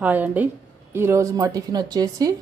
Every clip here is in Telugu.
హాయ్ అండి. ఈరోజు మా టిఫిన్ వచ్చేసి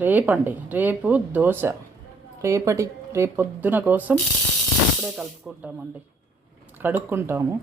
రేపండి రేపు దోశ. రేపటి రేపొద్దున కోసం ఇప్పుడే కలుపుకుంటామండి. కడుక్కుంటాము.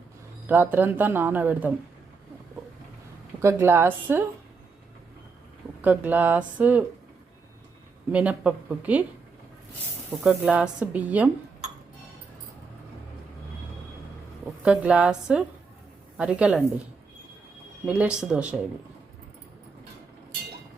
రాత్రంతా నానబెడతాం. ఒక గ్లాసు ఒక గ్లాసు మినపప్పుకి ఒక గ్లాసు బియ్యం ఒక గ్లాసు అరికలండి. మిల్లెట్స్ దోశ ఇది.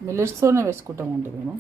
మిల్లెట్స్తోనే వేసుకుంటామండి మేము.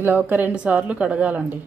ఇలా ఒక రెండు సార్లు కడగాలండి.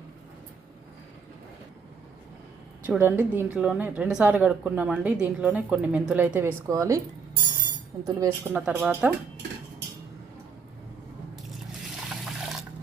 చూడండి దీంట్లోనే రెండుసార్లు కడుక్కున్నామండి. దీంట్లోనే కొన్ని మెంతులు అయితే వేసుకోవాలి. మెంతులు వేసుకున్న తర్వాత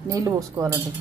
నీళ్ళు పోసుకోవాలండి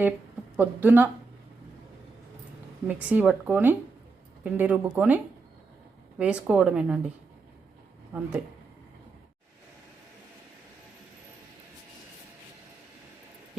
రేపు పొద్దున మిక్సీ పట్టుకొని పిండి రుబ్బుకొని వేసుకోవడమేనండి. అంతే.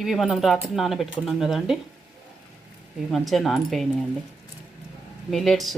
ఇవి మనం రాత్రి నానబెట్టుకున్నాం కదండి. ఇవి మంచిగా నానిపోయినాయండి. మిల్లెట్స్.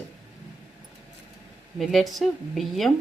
మిల్లెట్స్ బియ్యం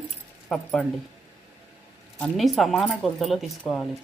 పప్పు అండి అన్నీ సమాన కొలతలో తీసుకోవాలి.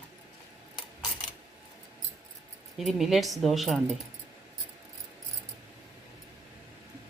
ఇది మిలెట్స్ దోశ అండి.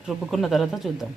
రుబ్బుకున్న తర్వాత చూద్దాం.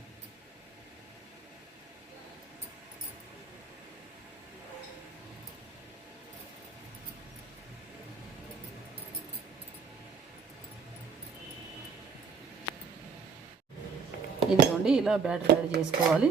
ఇదిగోండి ఇలా బ్యాటర్ రెడీ చేసుకోవాలి.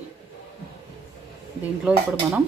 దీంట్లో ఇప్పుడు మనం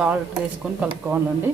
సాల్ట్ వేసుకొని కలుపుకోవాలండి.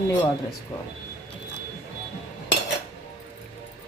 కొన్ని వాటర్ వేసుకోవాలి.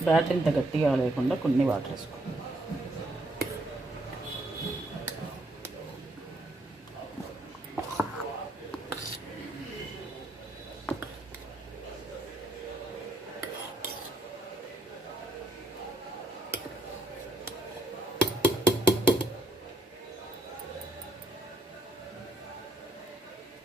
బ్యాటర్ ఇంత గట్టిగా లేకుండా కొన్ని వాటర్ వేసుకోవాలి.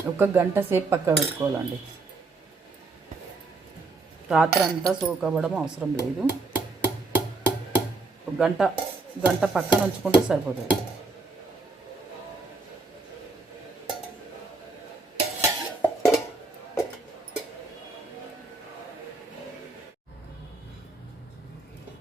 ఒక గంట సేపు పక్క పెట్టుకోవాలండి. రాత్రి అంతా సోకవ్వడం అవసరం లేదు. ఒక గంట గంట పక్కన ఉంచుకుంటే సరిపోతుంది.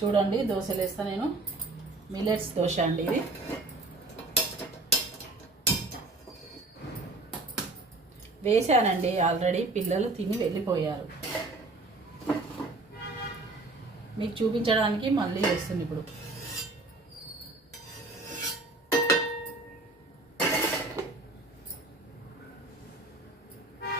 చూడండి దోశలు వేస్తా నేను. మిల్లెట్స్ దోశ అండి ఇది. వేశానండి ఆల్రెడీ పిల్లలు తిని వెళ్ళిపోయారు. మీకు చూపించడానికి మళ్ళీ వేస్తుంది ఇప్పుడు.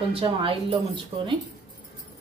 కొంచెం ఆయిల్లో ముంచుకొని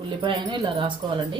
ఉల్లిపాయని ఇలా రాసుకోవాలండి.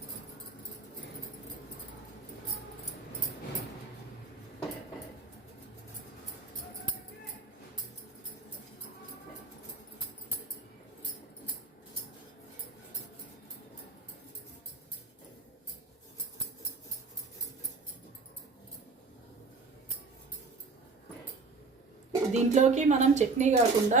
దీంట్లోకి మనం చట్నీ కాకుండా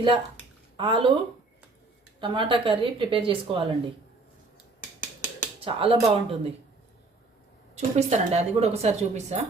ఇలా ఆలు టమాటా కర్రీ ప్రిపేర్ చేసుకోవాలండి. చాలా బాగుంటుంది. చూపిస్తానండి అది కూడా ఒకసారి చూపిస్తా.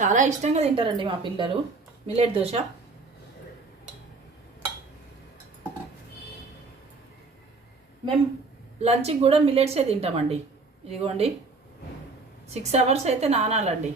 చాలా ఇష్టంగా తింటారండి మా పిల్లలు. మిల్లెట్ దోశ. మేము లంచ్కి కూడా మిల్లెట్సే తింటామండి. ఇదిగోండి. సిక్స్ అవర్స్ అయితే నానాలండి.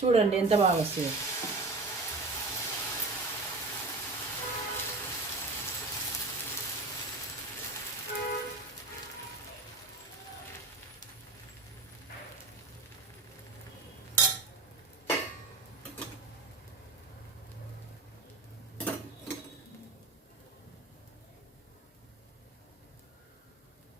చూడండి ఎంత బాగా వస్తుంది.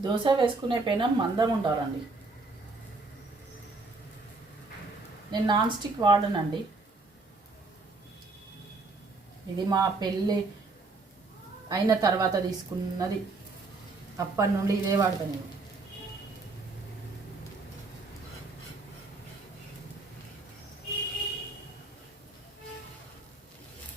దోశ వేసుకునే పెనం మందం ఉండాలండి. నేను నాన్ స్టిక్ వాడనండి. ఇది మా పెళ్ళి అయిన తర్వాత తీసుకున్నది. అప్పటి నుండి ఇదే వాడతాను నేను.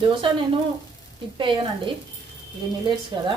దోశ నేను తిప్పేయనండి. ఇది మిల్లెట్స్ కదా.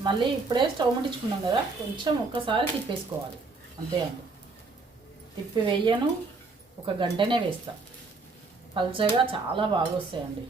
మళ్ళీ ఇప్పుడే స్టవ్ ముట్టించుకున్నాం కదా. కొంచెం ఒక్కసారి తిప్పేసుకోవాలి. అంతే అండి. తిప్పి వేయను. ఒక గంటనే వేస్తా. పల్చగా చాలా బాగా వస్తాయండి.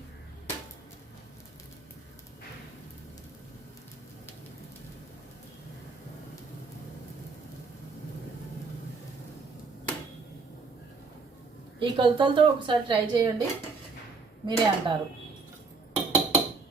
ఈ కొలతలతో ఒకసారి ట్రై చేయండి. మీరే అంటారు.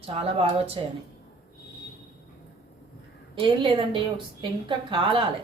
చాలా బాగా వచ్చాయని. ఏం లేదండి ఇంకా పెంక కాలాలి.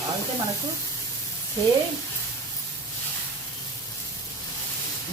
కాలితే మనకు సేమ్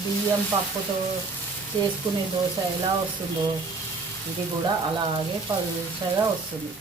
బియ్యం పప్పుతో చేసుకునే దోశ ఎలా వస్తుందో ఇది కూడా అలాగే పలుచగా వస్తుంది.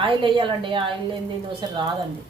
ఆయిల్ వేయాలండి ఆయిల్ లేని దోశ రాదండి.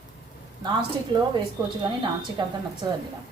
నాన్ స్టిక్లో వేసుకోవచ్చు కానీ నాన్ స్టిక్ అంతా నచ్చదండి నాకు.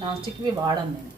నాన్ స్టిక్వి వాడను నేను.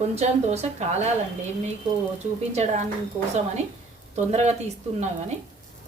కొంచెం దోశ కాలాలండి. మీకు చూపించడానికి కోసమని తొందరగా తీస్తున్నా కానీ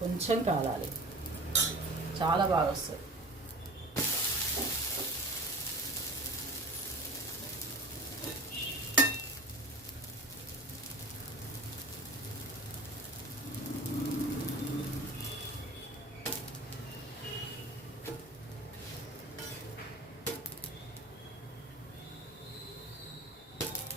కొంచెం కాలాలి. చాలా బాగా వస్తుంది.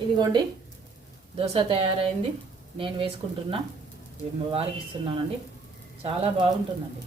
ఇదిగోండి దోశ తయారైంది. నేను వేసుకుంటున్నా. వారికి ఇస్తున్నానండి. చాలా బాగుంటుందండి.